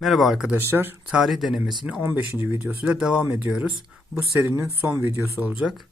Merhaba arkadaşlar. Tarih denemesinin 15. videosuyla devam ediyoruz. Bu serinin son videosu olacak.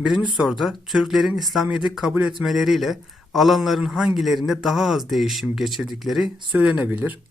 Birinci soruda Türklerin İslamiyet'i kabul etmeleriyle alanların hangilerinde daha az değişim geçirdikleri söylenebilir.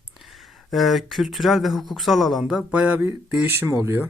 Ee, kültürel ve hukuksal alanda baya bir değişim oluyor.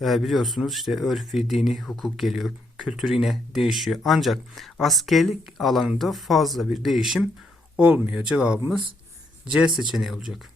Ee, biliyorsunuz işte örfi, dini hukuk geliyor. Kültür yine değişiyor. Ancak askerlik alanında fazla bir değişim olmuyor. Cevabımız C seçeneği olacak.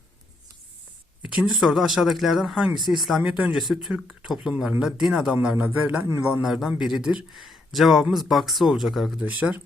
İkinci soruda aşağıdakilerden hangisi İslamiyet öncesi Türk toplumlarında din adamlarına verilen ünvanlardan biridir? Cevabımız baksı olacak arkadaşlar.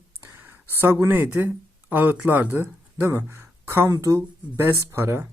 Sagu neydi? Ağıtlardı. Değil mi? Kamdu bez para.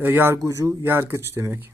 E, yargucu yargıç demek.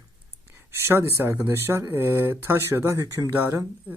Şad ise arkadaşlar e, taşrada hükümdarın e,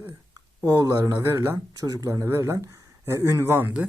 oğullarına verilen, çocuklarına verilen e, ünvandı.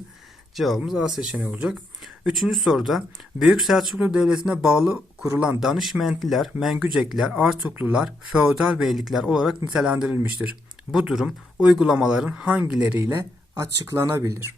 Cevabımız A seçeneği olacak. Üçüncü soruda Büyük Selçuklu Devleti'ne bağlı kurulan Danışmentliler, Mengücekler, Artuklular, feodal beylikler olarak nitelendirilmiştir. Bu durum uygulamaların hangileriyle açıklanabilir?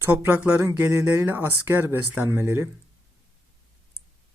Toprakların gelirleriyle asker beslenmeleri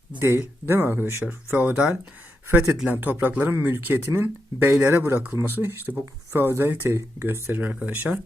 değil, değil mi arkadaşlar? Feodal fethedilen toprakların mülkiyetinin beylere bırakılması işte bu feodaliteyi gösterir arkadaşlar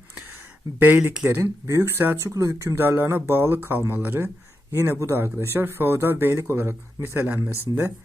beyliklerin Büyük Selçuklu hükümdarlarına bağlı kalmaları yine bu da arkadaşlar feodal beylik olarak nitelenmesinde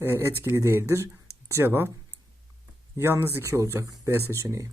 e, etkili değildir. Cevap yalnız 2 olacak B seçeneği.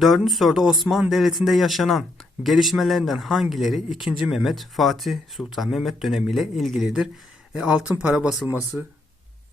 Dördüncü soruda Osmanlı Devleti'nde yaşanan gelişmelerinden hangileri 2. Mehmet, Fatih Sultan Mehmet dönemiyle ilgilidir? E, altın para basılması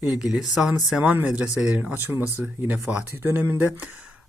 ilgili, Sahn-ı Seman medreselerinin açılması yine Fatih döneminde,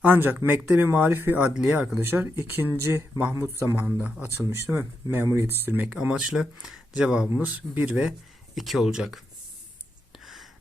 ancak Mektebi Marifi Adliye arkadaşlar 2. Mahmut zamanında açılmış değil mi? Memur yetiştirmek amaçlı. Cevabımız 1 ve 2 olacak.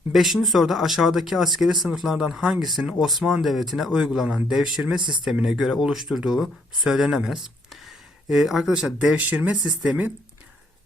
Beşinci soruda aşağıdaki askeri sınıflardan hangisinin Osmanlı Devleti'ne uygulanan devşirme sistemine göre oluşturduğu söylenemez. Ee, arkadaşlar devşirme sistemi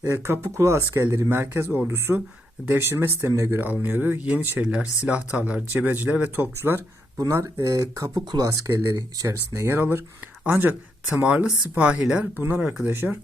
e, kapı kulu askerleri merkez ordusu devşirme sistemine göre alınıyordu. Yeniçeriler, silahtarlar, cebeciler ve topçular Bunlar e, kapı kulu askerleri içerisinde yer alır. Ancak tımarlı sipahiler bunlar arkadaşlar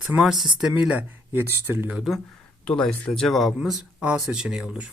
tımar sistemiyle yetiştiriliyordu. Dolayısıyla cevabımız A seçeneği olur.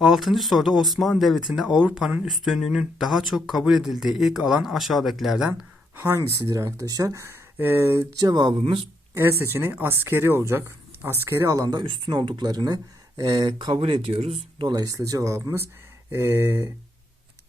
Altıncı soruda Osmanlı Devleti'nde Avrupa'nın üstünlüğünün daha çok kabul edildiği ilk alan aşağıdakilerden hangisidir arkadaşlar? Ee, cevabımız E seçeneği askeri olacak. Askeri alanda üstün olduklarını e, kabul ediyoruz. Dolayısıyla cevabımız e,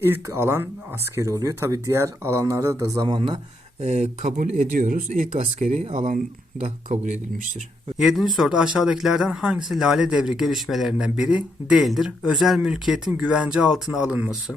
ilk alan askeri oluyor. Tabi diğer alanlarda da zamanla e, kabul ediyoruz. İlk askeri alanda kabul edilmiştir. Yedinci soruda aşağıdakilerden hangisi Lale Devri gelişmelerinden biri değildir? Özel mülkiyetin güvence altına alınması.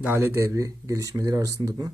Lale Devri gelişmeleri arasında bu.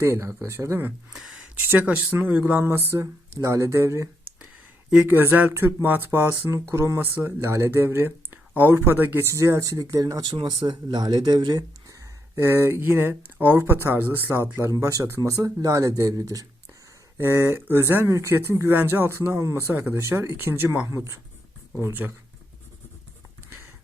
Değil arkadaşlar değil mi? Çiçek aşısının uygulanması Lale Devri. İlk özel Türk matbaasının kurulması Lale Devri. Avrupa'da geçici elçiliklerin açılması Lale Devri. Ee, yine Avrupa tarzı ıslahatların başlatılması Lale Devridir. Ee, özel mülkiyetin güvence altına alınması arkadaşlar 2. Mahmut olacak.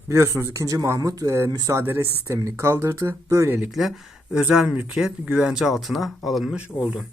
Biliyorsunuz 2. Mahmut e, müsaade sistemini kaldırdı. Böylelikle özel mülkiyet güvence altına alınmış oldu.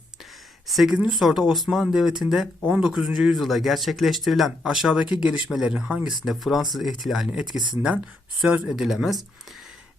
8. soruda Osmanlı Devleti'nde 19. yüzyılda gerçekleştirilen aşağıdaki gelişmelerin hangisinde Fransız ihtilalinin etkisinden söz edilemez?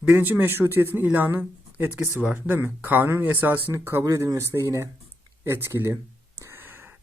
Birinci meşrutiyetin ilanı etkisi var değil mi? Kanun esasının kabul edilmesi de yine etkili.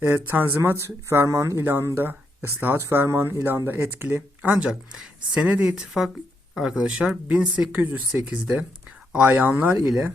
E, Tanzimat fermanı ilanında, ıslahat fermanı ilanında etkili. Ancak senede ittifak arkadaşlar 1808'de ayanlar ile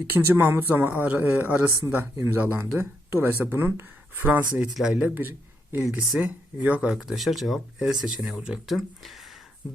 2. Mahmut zaman e, arasında imzalandı. Dolayısıyla bunun Fransız ihtilaliyle bir ilgisi yok arkadaşlar. Cevap E seçeneği olacaktı.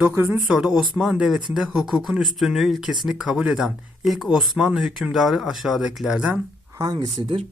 9. soruda Osmanlı Devleti'nde hukukun üstünlüğü ilkesini kabul eden ilk Osmanlı hükümdarı aşağıdakilerden hangisidir?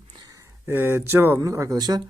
Ee, cevabımız arkadaşlar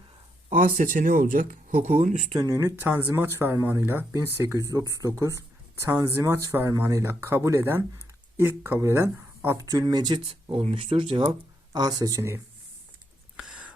A seçeneği olacak. Hukukun üstünlüğünü Tanzimat Fermanı'yla 1839 Tanzimat Fermanı'yla kabul eden ilk kabul eden Abdülmecit olmuştur. Cevap A seçeneği.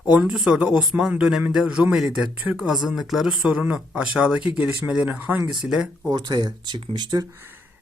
10. soruda Osmanlı döneminde Rumeli'de Türk azınlıkları sorunu aşağıdaki gelişmelerin hangisiyle ortaya çıkmıştır?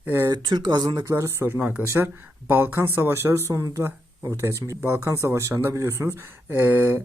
Ee, Türk azınlıkları sorunu arkadaşlar Balkan Savaşları sonunda ortaya çıkmış. Balkan Savaşlarında biliyorsunuz e,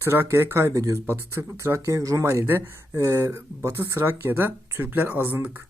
Trakya'yı kaybediyoruz. Batı Tı- Trakya Rumeli'de e, Batı Trakya'da Türkler azınlık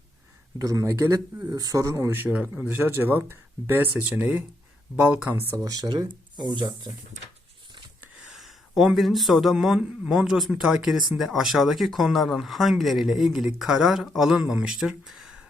durumuna gelip e, sorun oluşuyor arkadaşlar. Cevap B seçeneği Balkan Savaşları olacaktır. 11. soruda Mon Mondros mütakeresinde aşağıdaki konulardan hangileriyle ilgili karar alınmamıştır?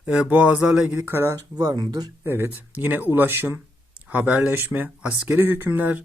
E, boğazlarla ilgili karar var mıdır? Evet. Yine ulaşım, haberleşme, askeri hükümler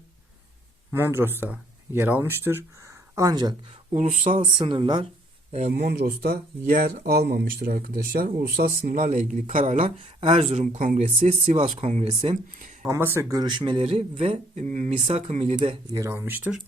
Mondros'ta yer almıştır. Ancak ulusal sınırlar Mondros'ta yer almamıştır arkadaşlar. Ulusal sınırlarla ilgili kararlar Erzurum Kongresi, Sivas Kongresi, Amasya görüşmeleri ve e, Misak-ı Milli'de yer almıştır.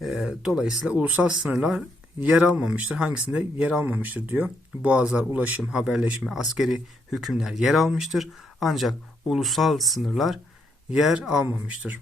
E, Dolayısıyla ulusal sınırlar yer almamıştır. Hangisinde yer almamıştır diyor. Boğazlar, ulaşım, haberleşme, askeri hükümler yer almıştır. Ancak ulusal sınırlar yer almamıştır.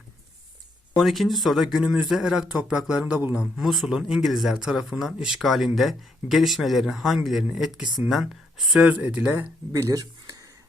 12. soruda günümüzde Irak topraklarında bulunan Musul'un İngilizler tarafından işgalinde gelişmelerin hangilerinin etkisinden söz edilebilir?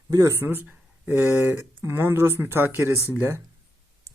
Biliyorsunuz e, Mondros mütakeresiyle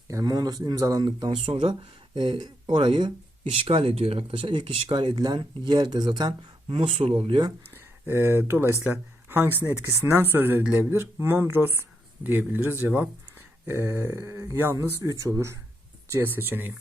yani Mondros imzalandıktan sonra e, orayı işgal ediyor arkadaşlar. İlk işgal edilen yer de zaten Musul oluyor. E, dolayısıyla hangisinin etkisinden söz edilebilir? Mondros diyebiliriz cevap. E, yalnız 3 olur. C seçeneği.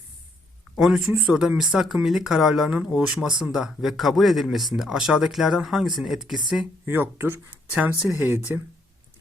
13. soruda misak-ı milli kararlarının oluşmasında ve kabul edilmesinde aşağıdakilerden hangisinin etkisi yoktur? Temsil heyeti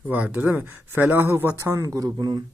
vardır değil mi? Felahı Vatan grubunun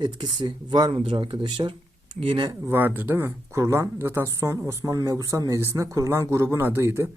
etkisi var mıdır arkadaşlar? Yine vardır değil mi? Kurulan zaten son Osmanlı Mebusan Meclisi'nde kurulan grubun adıydı.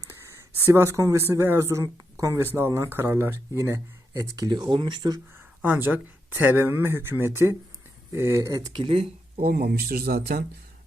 Sivas Kongresi ve Erzurum Kongresi'nde alınan kararlar yine etkili olmuştur. Ancak TBMM hükümeti e, etkili olmamıştır zaten.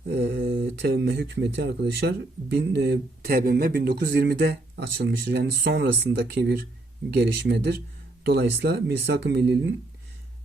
E, TBMM hükümeti arkadaşlar bin, e, TBMM 1920'de açılmıştır. Yani sonrasındaki bir gelişmedir. Dolayısıyla Misak-ı Milli'nin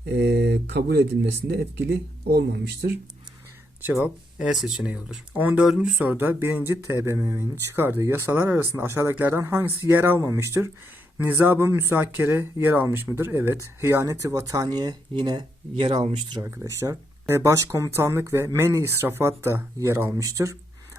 e, kabul edilmesinde etkili olmamıştır. Cevap E seçeneği olur. 14. soruda 1. TBMM'nin çıkardığı yasalar arasında aşağıdakilerden hangisi yer almamıştır? Nizab-ı müsakere yer almış mıdır? Evet. Hıyanet-i vataniye yine yer almıştır arkadaşlar. Başkomutanlık ve meni israfat da yer almıştır.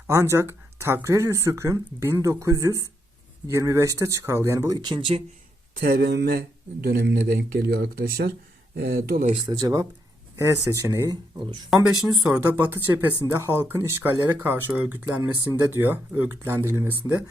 Ancak takrir-i hüküm 1925'te çıkarıldı. Yani bu ikinci TBMM dönemine denk geliyor arkadaşlar. E, dolayısıyla cevap E seçeneği olur. 15. soruda Batı cephesinde halkın işgallere karşı örgütlenmesinde diyor, örgütlendirilmesinde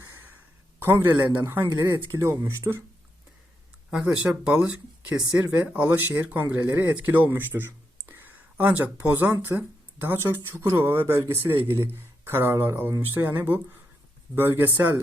kongrelerinden hangileri etkili olmuştur? Arkadaşlar Balıkesir ve Alaşehir kongreleri etkili olmuştur. Ancak Pozantı daha çok Çukurova ve bölgesiyle ilgili kararlar alınmıştır. Yani bu bölgesel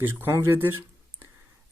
bir kongredir.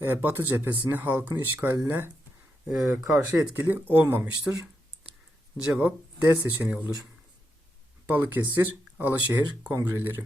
E, Batı cephesini halkın işgaline e, karşı etkili olmamıştır. Cevap D seçeneği olur. Balıkesir, Alaşehir kongreleri.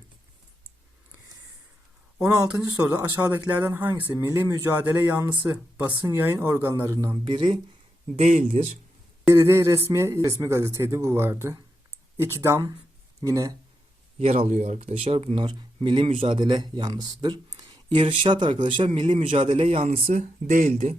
16. soruda aşağıdakilerden hangisi milli mücadele yanlısı basın yayın organlarından biri değildir? Geride resmi resmi gazeteydi bu vardı. İkidam yine yer alıyor arkadaşlar. Bunlar milli mücadele yanlısıdır. İrşat arkadaşlar milli mücadele yanlısı değildi.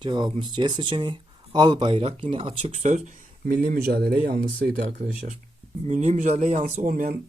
Cevabımız C seçeneği. Al bayrak yine açık söz milli mücadele yanlısıydı arkadaşlar. Milli mücadele yanlısı olmayan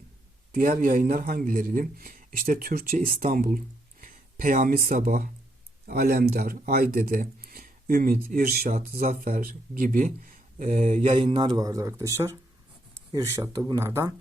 diğer yayınlar hangileriydi? İşte Türkçe İstanbul, Peyami Sabah, Alemdar, Aydede, Ümit, İrşat, Zafer gibi e, yayınlar vardı arkadaşlar. İrşat da bunlardan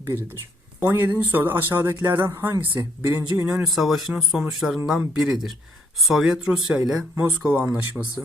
biridir. 17. soruda aşağıdakilerden hangisi 1. İnönü Savaşı'nın sonuçlarından biridir? Sovyet Rusya ile Moskova Anlaşması.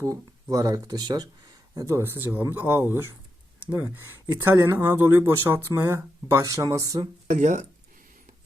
Bu var arkadaşlar. E, dolayısıyla cevabımız A olur. Değil mi? İtalya'nın Anadolu'yu boşaltmaya başlaması İtalya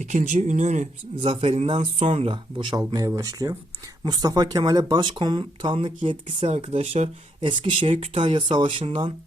2. İnönü zaferinden sonra boşaltmaya başlıyor. Mustafa Kemal'e başkomutanlık yetkisi arkadaşlar Eskişehir Kütahya Savaşı'ndan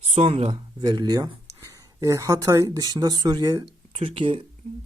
sonra veriliyor. E, Hatay dışında Suriye Türkiye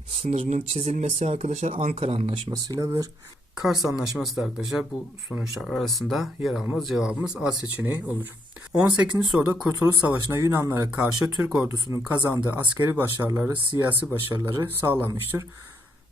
sınırının çizilmesi arkadaşlar Ankara Anlaşması'yladır. Kars Anlaşması da arkadaşlar bu sonuçlar arasında yer almaz. Cevabımız A seçeneği olur. 18. soruda Kurtuluş Savaşı'na Yunanlara karşı Türk ordusunun kazandığı askeri başarıları, siyasi başarıları sağlamıştır.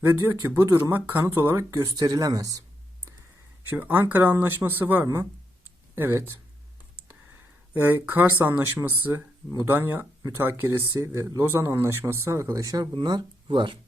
Ve diyor ki bu duruma kanıt olarak gösterilemez. Şimdi Ankara Anlaşması var mı? Evet. E, Kars Anlaşması, Mudanya Mütakeresi ve Lozan Anlaşması arkadaşlar bunlar var.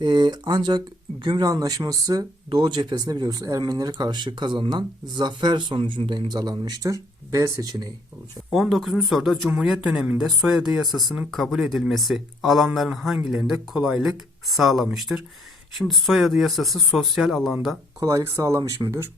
E, ancak Gümrü Anlaşması Doğu cephesinde biliyorsunuz Ermenilere karşı kazanılan zafer sonucunda imzalanmıştır. B seçeneği olacak. 19. soruda Cumhuriyet döneminde soyadı yasasının kabul edilmesi alanların hangilerinde kolaylık sağlamıştır? Şimdi soyadı yasası sosyal alanda kolaylık sağlamış mıdır?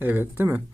Evet değil mi?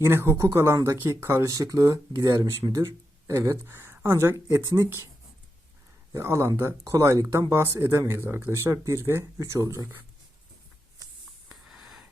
Yine hukuk alandaki karışıklığı gidermiş midir? Evet. Ancak etnik alanda kolaylıktan bahsedemeyiz arkadaşlar. 1 ve 3 olacak.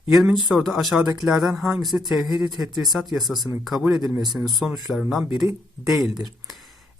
20. soruda aşağıdakilerden hangisi tevhidi tedrisat yasasının kabul edilmesinin sonuçlarından biri değildir?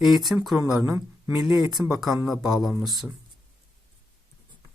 Eğitim kurumlarının Milli Eğitim Bakanlığı'na bağlanması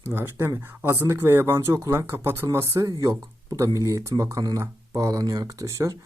var değil mi? Azınlık ve yabancı okulların kapatılması yok. Bu da Milli Eğitim Bakanlığı'na bağlanıyor arkadaşlar.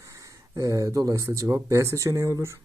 E, dolayısıyla cevap B seçeneği olur.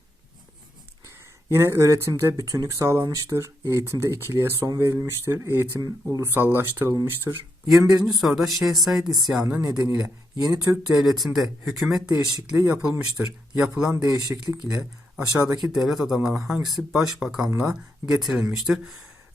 Yine öğretimde bütünlük sağlanmıştır. Eğitimde ikiliye son verilmiştir. Eğitim ulusallaştırılmıştır. 21. soruda Şeyh Said isyanı nedeniyle yeni Türk devletinde hükümet değişikliği yapılmıştır. Yapılan değişiklik ile aşağıdaki devlet adamlarının hangisi başbakanlığa getirilmiştir?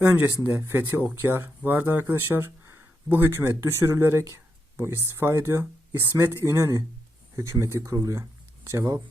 Öncesinde Fethi Okyar vardı arkadaşlar. Bu hükümet düşürülerek bu istifa ediyor. İsmet İnönü hükümeti kuruluyor. Cevap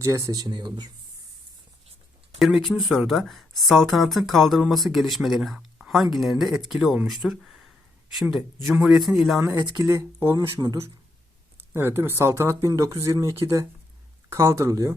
C seçeneği olur. 22. soruda saltanatın kaldırılması gelişmelerin hangilerinde etkili olmuştur? Şimdi Cumhuriyet'in ilanı etkili olmuş mudur? Evet değil mi? Saltanat 1922'de kaldırılıyor.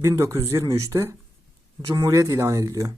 1923'te Cumhuriyet ilan ediliyor.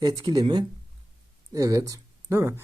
Etkili mi? Evet. Değil mi?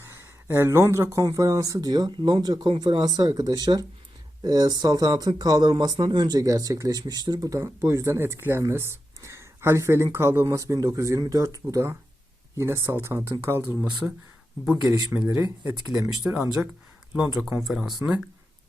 E, Londra konferansı diyor. Londra konferansı arkadaşlar e, saltanatın kaldırılmasından önce gerçekleşmiştir. Bu da bu yüzden etkilenmez. Halifeliğin kaldırılması 1924 bu da yine saltanatın kaldırılması bu gelişmeleri etkilemiştir. Ancak Londra konferansını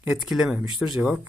etkilememiştir. Cevap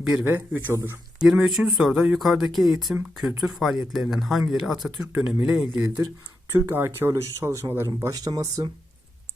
1 ve 3 olur. 23. soruda yukarıdaki eğitim kültür faaliyetlerinden hangileri Atatürk dönemiyle ilgilidir? Türk arkeoloji çalışmaların başlaması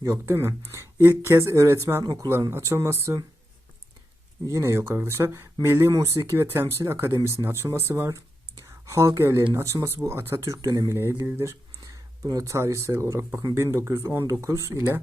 yok değil mi? İlk kez öğretmen okullarının açılması yine yok arkadaşlar. Milli Musiki ve Temsil Akademisi'nin açılması var. Halk evlerinin açılması bu Atatürk dönemiyle ilgilidir. Bunu tarihsel olarak bakın 1919 ile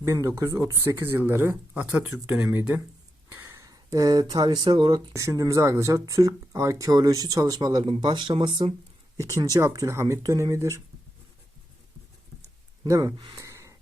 1938 yılları Atatürk dönemiydi. E, tarihsel olarak düşündüğümüzde arkadaşlar Türk arkeoloji çalışmalarının başlaması 2. Abdülhamit dönemidir. Değil mi?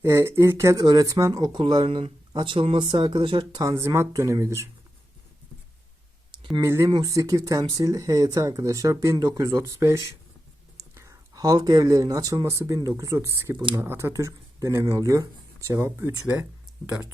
E, ilkel öğretmen okullarının açılması arkadaşlar Tanzimat dönemidir. Milli Musiki Temsil Heyeti arkadaşlar 1935 Halk evlerinin açılması 1932 bunlar Atatürk dönemi oluyor. Cevap 3 ve 4.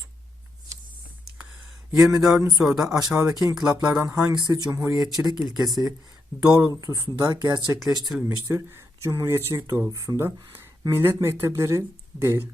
24. soruda aşağıdaki inkılaplardan hangisi cumhuriyetçilik ilkesi doğrultusunda gerçekleştirilmiştir? Cumhuriyetçilik doğrultusunda millet mektepleri değil,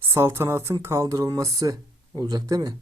saltanatın kaldırılması olacak değil mi?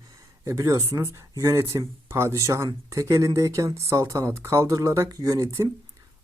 E biliyorsunuz yönetim padişahın tek elindeyken saltanat kaldırılarak yönetim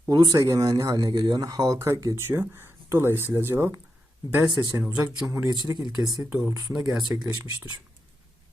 ulus egemenliği haline geliyor. Yani halka geçiyor. Dolayısıyla cevap B seçeneği olacak. Cumhuriyetçilik ilkesi doğrultusunda gerçekleşmiştir.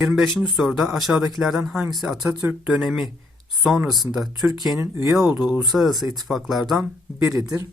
25. soruda aşağıdakilerden hangisi Atatürk dönemi sonrasında Türkiye'nin üye olduğu uluslararası ittifaklardan biridir?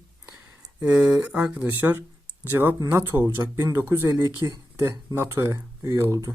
Ee, arkadaşlar cevap NATO olacak. 1952'de NATO'ya üye oldu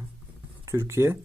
Türkiye.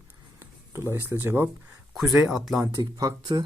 Dolayısıyla cevap Kuzey Atlantik Paktı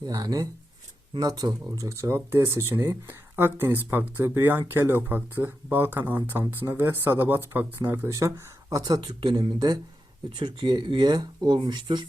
yani NATO olacak cevap. D seçeneği. Akdeniz Paktı, Brian-Kellogg Paktı, Balkan Antantı'na ve Sadabat Paktı'na arkadaşlar Atatürk döneminde Türkiye üye olmuştur.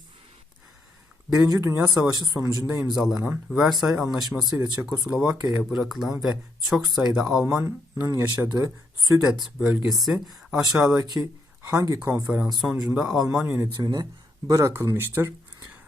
Birinci Dünya Savaşı sonucunda imzalanan Versay Anlaşması ile Çekoslovakya'ya bırakılan ve çok sayıda Alman'ın yaşadığı Südet bölgesi aşağıdaki hangi konferans sonucunda Alman yönetimine bırakılmıştır?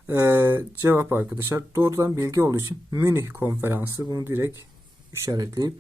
Ee, cevap arkadaşlar doğrudan bilgi olduğu için Münih konferansı bunu direkt işaretleyip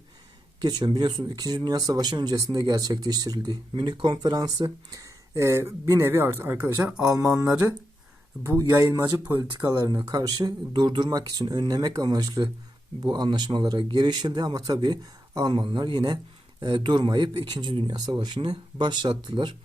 geçiyorum. Biliyorsunuz 2. Dünya Savaşı öncesinde gerçekleştirildi. Münih konferansı e, bir nevi arkadaşlar Almanları bu yayılmacı politikalarına karşı durdurmak için önlemek amaçlı bu anlaşmalara girişildi ama tabi Almanlar yine e, durmayıp 2. Dünya Savaşı'nı başlattılar.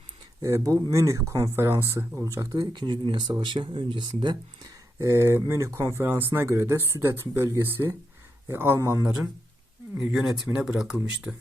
E, bu Münih konferansı olacaktı. İkinci Dünya Savaşı öncesinde E, Münih konferansına göre de Südet bölgesi e, Almanların yönetimine bırakılmıştı.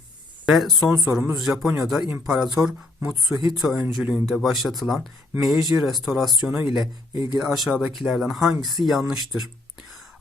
Ve son sorumuz Japonya'da İmparator Mutsuhito öncülüğünde başlatılan Meiji restorasyonu ile ilgili aşağıdakilerden hangisi yanlıştır?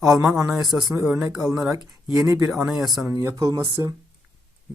Alman anayasasını örnek alınarak yeni bir anayasanın yapılması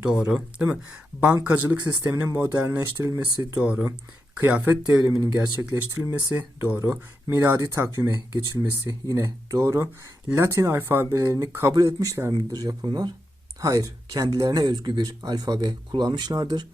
doğru, değil mi? Bankacılık sisteminin modernleştirilmesi doğru. Kıyafet devriminin gerçekleştirilmesi doğru. Miladi takvime geçilmesi yine doğru. Latin alfabelerini kabul etmişler midir Japonlar? Hayır, kendilerine özgü bir alfabe kullanmışlardır.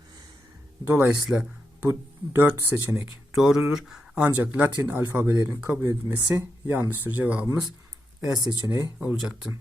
Dolayısıyla bu dört seçenek doğrudur. Ancak Latin alfabelerin kabul edilmesi yanlıştır. Cevabımız E seçeneği olacaktı.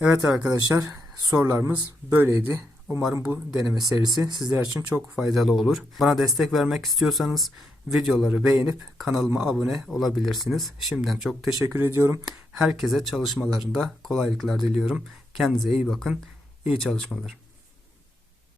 Evet arkadaşlar sorularımız böyleydi. Umarım bu deneme serisi sizler için çok faydalı olur. Bana destek vermek istiyorsanız videoları beğenip kanalıma abone olabilirsiniz. Şimdiden çok teşekkür ediyorum. Herkese çalışmalarında kolaylıklar diliyorum. Kendinize iyi bakın. İyi çalışmalar.